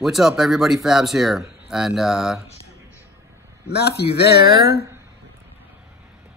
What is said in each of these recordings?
What's up, everybody? Fabs here. And uh, Matthew there.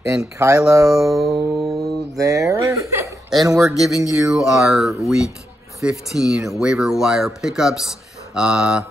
And Kylo there. and we're giving you our week 15 waiver wire pickups. Uh,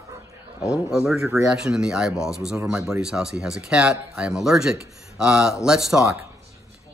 a little allergic reaction in the eyeballs. Was over my buddy's house. He has a cat. I am allergic. Uh, let's talk.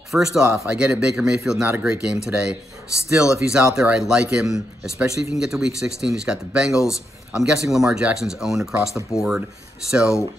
First off, I get it, Baker Mayfield, not a great game today. Still, if he's out there, I like him, especially if you can get to week 16. He's got the Bengals. I'm guessing Lamar Jackson's owned across the board. So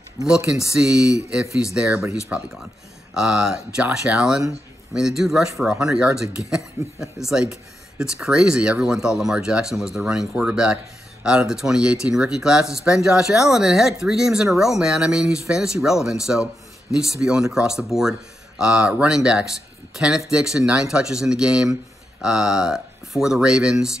look and see if he's there, but he's probably gone. Uh, Josh Allen, I mean, the dude rushed for 100 yards again. it's like, it's crazy. Everyone thought Lamar Jackson was the running quarterback out of the 2018 rookie class. It's been Josh Allen, and heck, three games in a row, man. I mean, he's fantasy relevant, so needs to be owned across the board. Uh, running backs, Kenneth Dixon, nine touches in the game uh, for the Ravens.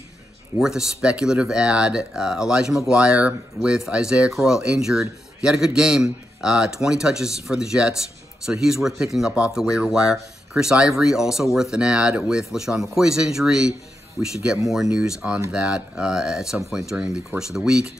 Worth a speculative add. Uh, Elijah McGuire with Isaiah Crowell injured. He had a good game, uh, 20 touches for the Jets, so he's worth picking up off the waiver wire. Chris Ivory, also worth an add with LeSean McCoy's injury. We should get more news on that uh, at some point during the course of the week.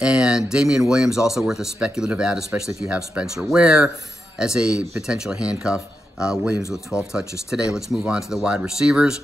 And Damien Williams also worth a speculative add, especially if you have Spencer Ware as a potential handcuff. Uh, Williams with 12 touches today. Let's move on to the wide receivers.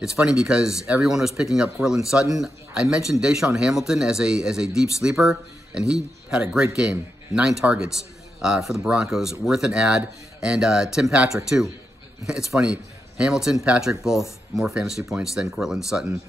It's funny because everyone was picking up Courtland Sutton. I mentioned DaeSean Hamilton as a as a deep sleeper, and he had a great game. Nine targets uh, for the Broncos, worth an add. And uh, Tim Patrick, too. It's funny. Hamilton, Patrick, both more fantasy points than Courtland Sutton.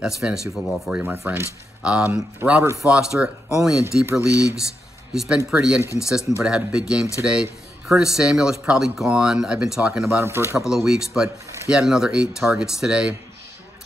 That's fantasy football for you, my friends. Um, Robert Foster, only in deeper leagues. He's been pretty inconsistent, but I had a big game today. Curtis Samuel is probably gone. I've been talking about him for a couple of weeks, but he had another eight targets today.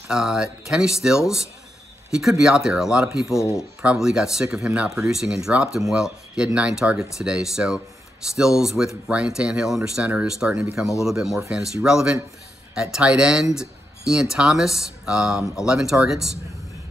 Uh, Kenny Stills, he could be out there. A lot of people probably got sick of him not producing and dropped him. Well, he had nine targets today, so Stills with Ryan Tannehill under center is starting to become a little bit more fantasy relevant. At tight end, Ian Thomas, um, 11 targets.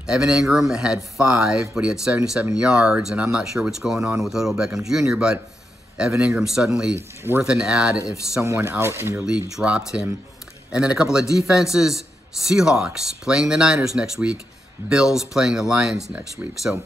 Evan Engram had five, but he had 77 yards, and I'm not sure what's going on with Odell Beckham Jr., but Evan Engram suddenly worth an add if someone out in your league dropped him. And then a couple of defenses, Seahawks playing the Niners next week, Bills playing the Lions next week. So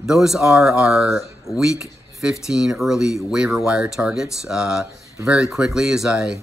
those are our week 15 early waiver wire targets. Uh, very quickly as I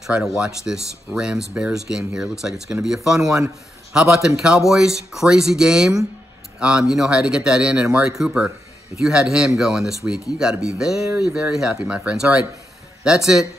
try to watch this Rams-Bears game here. Looks like it's going to be a fun one. How about them Cowboys? Crazy game. Um, you know how to get that in. And Amari Cooper if you had him going this week, you got to be very, very happy, my friends. All right, that's it.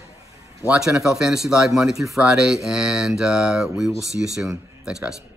Watch NFL Fantasy Live Monday through Friday, and uh, we will see you soon. Thanks, guys.